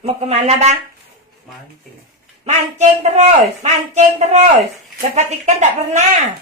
Mau ke mana bang? Mancing. Mancing terus, mancing terus. Dapat ikan tak pernah.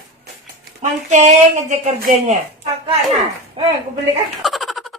Mancing aja kerjanya. Kakak nah, eh, aku belikan.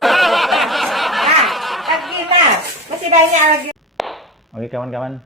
nah, lagi nah, masih banyak lagi. Oke kawan-kawan,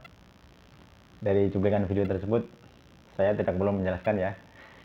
dari cuplikan video tersebut saya tidak perlu menjelaskan ya,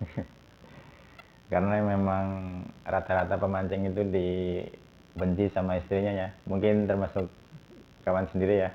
karena memang rata-rata pemancing itu dibenci sama istrinya ya, mungkin termasuk kawan sendiri ya.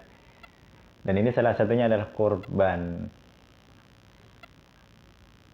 Dan ini salah satunya adalah korban.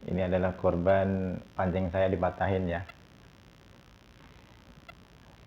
Ini adalah korban pancing saya dipatahin ya.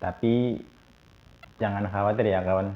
Tapi jangan khawatir ya kawan,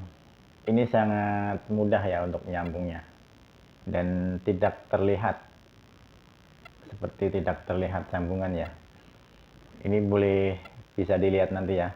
ini sangat mudah ya untuk menyambungnya dan tidak terlihat seperti tidak terlihat sambungan ya ini boleh bisa dilihat nanti ya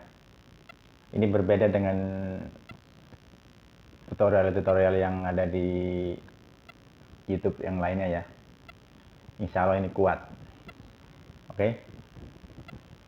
ini berbeda dengan tutorial-tutorial yang ada di YouTube yang lainnya ya. Insya Allah ini kuat. Oke?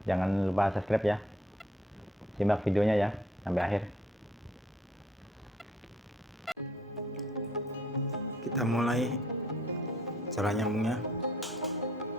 Jangan lupa subscribe ya. Simak videonya ya sampai akhir. Kita mulai cara nyambungnya.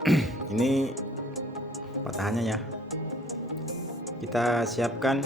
Ini patahannya ya. Kita siapkan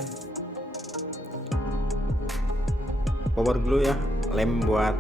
power glue ya lem buat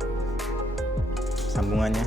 sambungannya.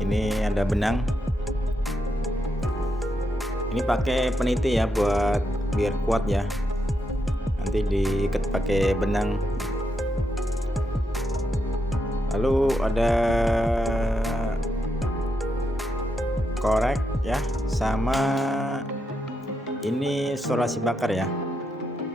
Ini ada benang. Ini pakai peniti ya buat biar kuat ya. Nanti diikat pakai benang. Lalu ada korek ya sama ini solasi bakar ya.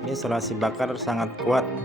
Ini solasi bakar sangat kuat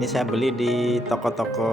ini saya beli di toko-toko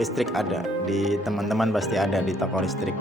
listrik ada. Di teman-teman pasti ada di toko listrik.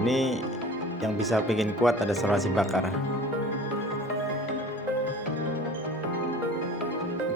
Ini yang bisa bikin kuat ada solasi bakar.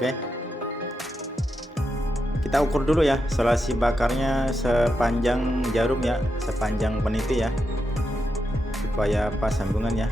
Oke. Kita ukur dulu ya solasi bakarnya sepanjang jarum ya sepanjang peniti ya. Supaya pas sambungan ya.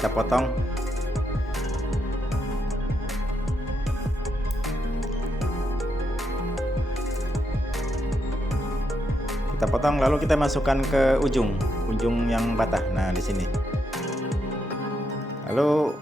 Kita potong kita potong lalu kita masukkan ke ujung ujung yang patah. Nah di sini. Lalu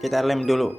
kita lem dulu.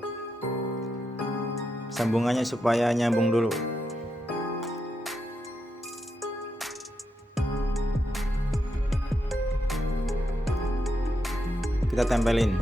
Sambungannya supaya nyambung dulu. Kita tempelin.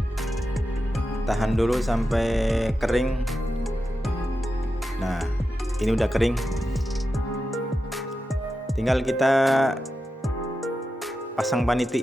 Tahan dulu sampai kering. Nah ini udah kering tinggal kita pasang paniti.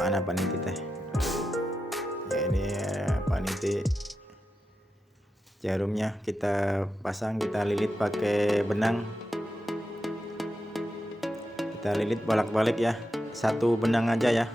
Mana paniti teh? Ya ini paniti jarumnya. Kita pasang kita lilit pakai benang. Kita lilit bolak-balik ya. Satu benang aja ya.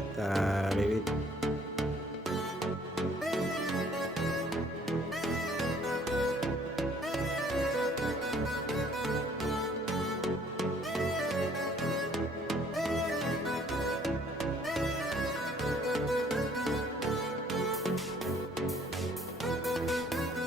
Kita lilit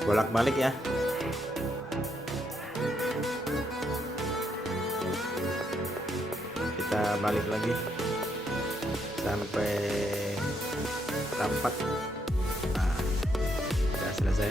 bolak-balik ya. Kita balik lagi. Sampai rapat nah sudah selesai.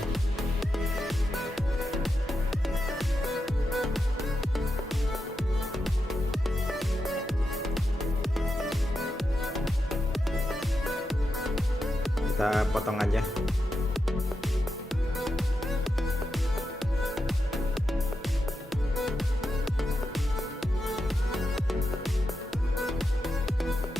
Kita potong aja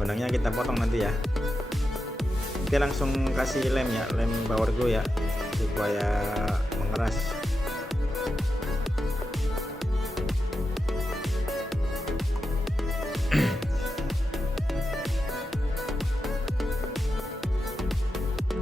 benangnya kita potong nanti ya. Kita langsung kasih lem ya lem power glue ya supaya mengeras.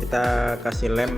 Kita kasih lem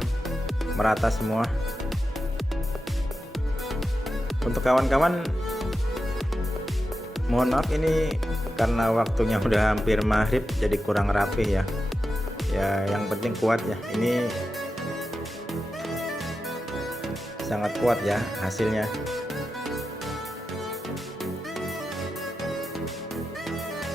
merata semua. Untuk kawan-kawan mohon maaf ini karena waktunya udah hampir maghrib jadi kurang rapih ya. Ya yang penting kuat ya. Ini sangat kuat ya hasilnya.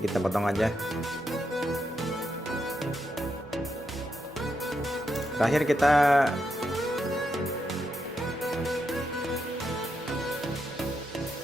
Kita potong aja. Terakhir kita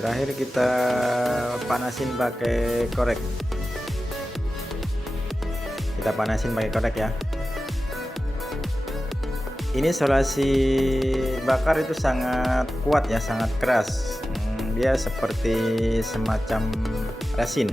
terakhir kita panasin pakai korek. Kita panasin pakai korek ya. Ini solasi bakar itu sangat kuat ya sangat keras. Hmm, dia seperti semacam resin.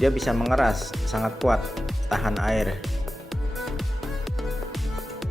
Dia bisa mengeras sangat kuat tahan air.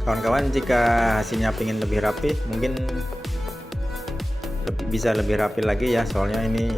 Kawan-kawan jika hasilnya ingin lebih rapi mungkin bisa lebih rapi lagi ya soalnya ini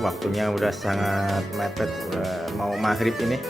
waktunya udah sangat mepet udah mau maghrib ini.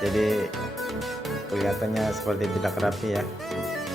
Jadi kelihatannya seperti tidak rapi ya.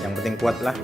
Yang penting kuat lah